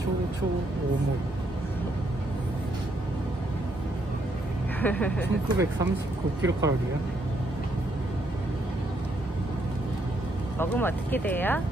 초, 초, 초, 오목. 1939kcal이야. 먹으면 어떻게 돼요?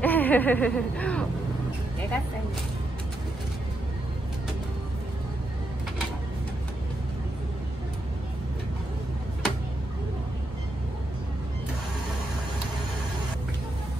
내가 쌀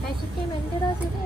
맛있게 만들어주세요.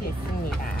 됐습니다.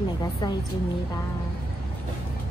메가 사이즈입니다.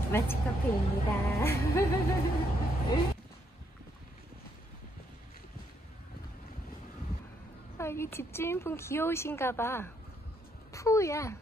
마치 커피입니다. 아, 여기 집주인분 귀여우신가 봐. 푸우야.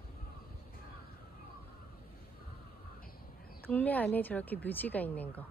동네 안에 저렇게 묘지가 있는 거.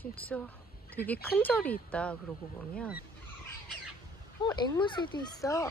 진짜 되게 큰 절이 있다, 그러고 보면. 어, 앵무새도 있어.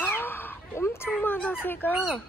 아, 엄청 많아, 새가.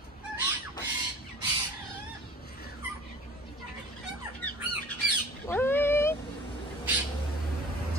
으이,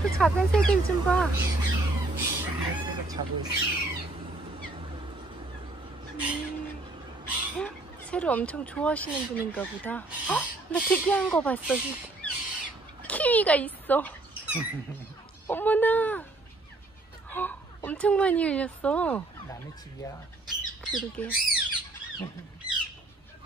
저 작은 새들 좀 봐. 자고 있어. 음, 헉, 새를 엄청 좋아하시는 분인가 보다. 헉, 나 특이한 거 봤어. 키- 키위가 있어. 어머나. 헉, 엄청 많이 열렸어. 남의 집이야. 그러게.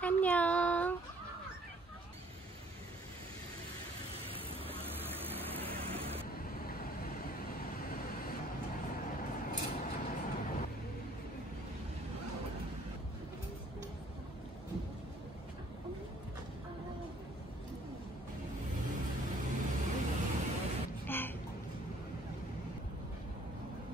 안녕.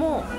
어머.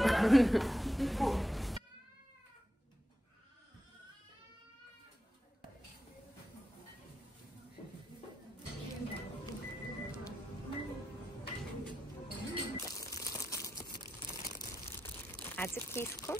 아즈키 스콘?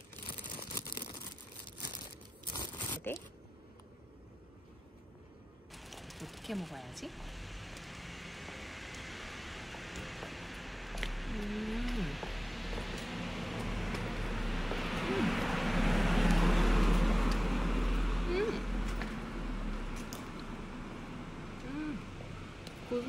네? 어떻게 먹어야지?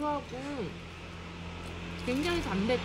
고소하고 굉장히 담백해.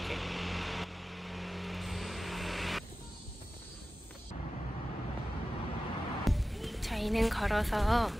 저희는 걸어서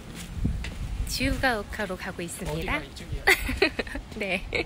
지우가오카로 가고 있습니다. 네.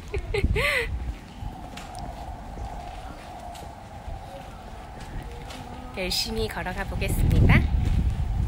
열심히 걸어가 보겠습니다.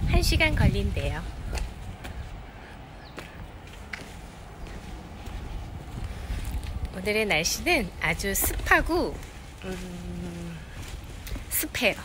한 시간 걸린대요. 오늘의 날씨는 아주 습하고 음, 습해요.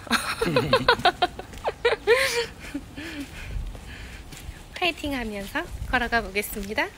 파이팅 하면서 걸어가 보겠습니다.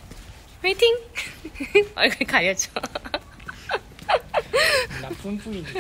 파이팅! 얼굴 가려줘. 나쁜 뿐이지.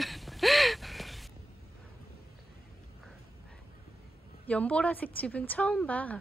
연보라색 집은 처음 봐.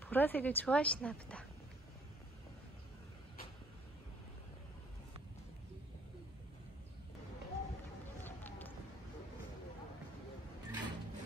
보라색을 좋아하시나 보다.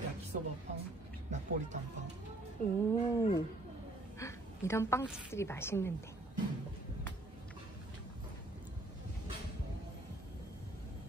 야키소바 빵, 나폴리탄 빵. 오, 이런 빵집들이 맛있는데.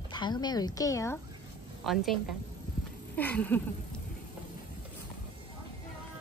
다음에 올게요. 언젠간.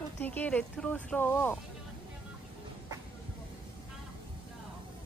어, 되게 레트로스러워.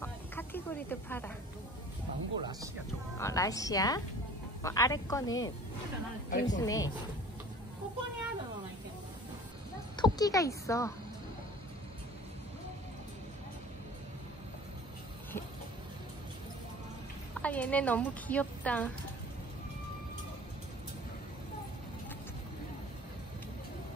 어, 카테고리도 팔아. 망고 라시야 저거. 어, 라시아. 어, 아래 거는 빙수네. 토끼가 있어. 아, 얘네 너무 귀엽다.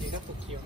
얘가 또 귀여워.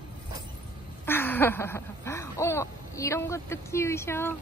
어머, 이런 것도 키우셔.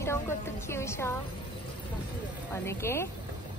이런 것도 키우셔. 어느 게?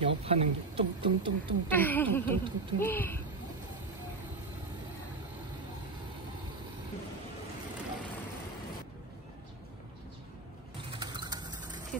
영업하는 게 뚱뚱뚱뚱뚱뚱뚱뚱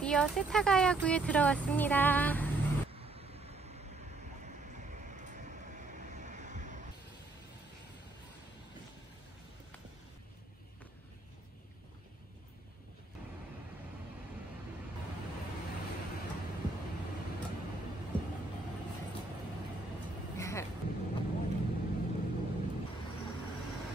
드디어 세타가야구에 들어왔습니다.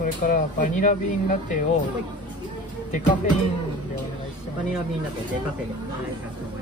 それからバニラビーンラテをデカフェインでお願いします。バニラビーンだとデカフェで。はい、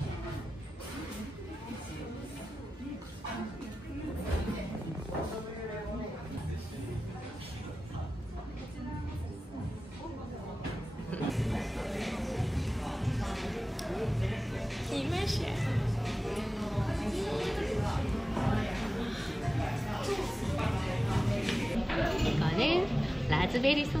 ver isso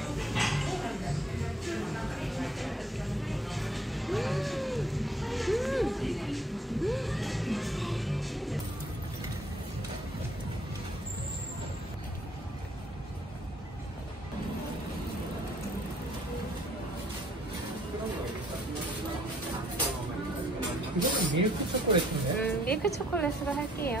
クチョコレートが入っていいよ。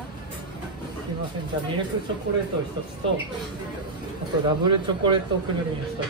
すいません。じゃあミルクチョコレート一つとあとダブルチョコレートクリーム一つ。はい。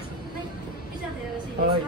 以上でよろしいですか、はい。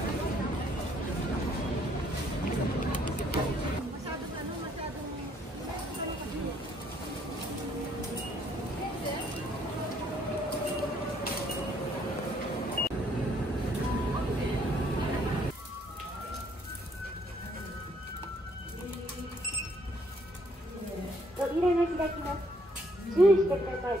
扉が開きます。注意してください。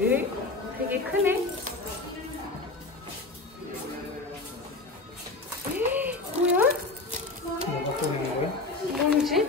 응? 되게 크네? 뭐야? 갖고 있는 거야? 뭔지?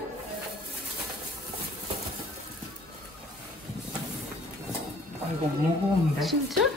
아 이거 무거운데? 진짜?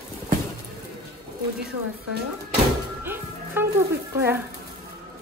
어디서 왔어요? 한국일 거야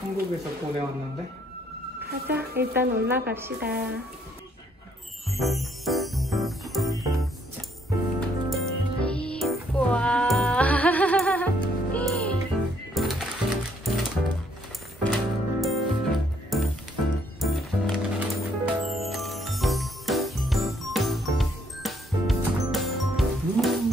한국에서 보내왔는데? 자. 일단 올라갑시다.